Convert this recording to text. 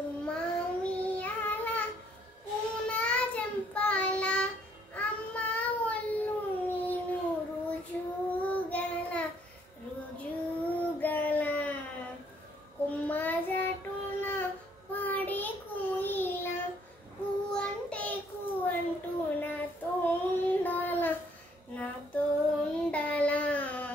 妈